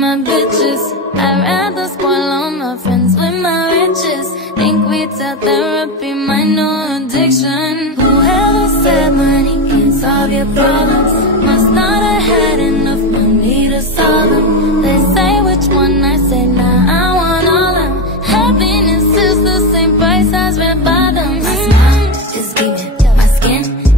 my bitches. I'd rather spoil all my friends with my riches. Think we tell therapy my new addiction. Whoever said money can solve your problems must not have had enough money to solve them. They say which one I say, nah, I want all of 'em. Happiness is the same price as red bottoms. My smile is beaming, my skin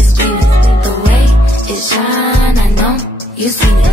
is gleaming. The way it shine, I know you see it.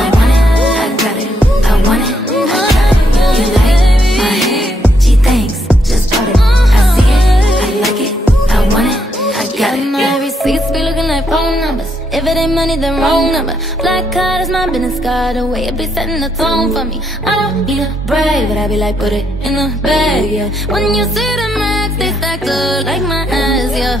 If it ain't money, then wrong number. Black card is my business card. The way it be setting the tone for me. I don't need a brag, but I be like, put it in the bag, yeah. When you see the max, they stacked up like my ass, yeah.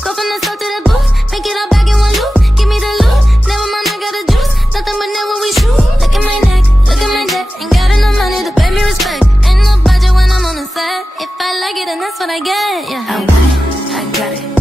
Go from the south to the booth, make it all back in one loop. Give me the loot, never mind, I got the juice. Nothing but never we shoot. Look at my neck, look at my neck. Ain't got enough money to pay me respect. Ain't no budget when I'm on the set. If I like it, then that's what I get, yeah. I want it, I got it,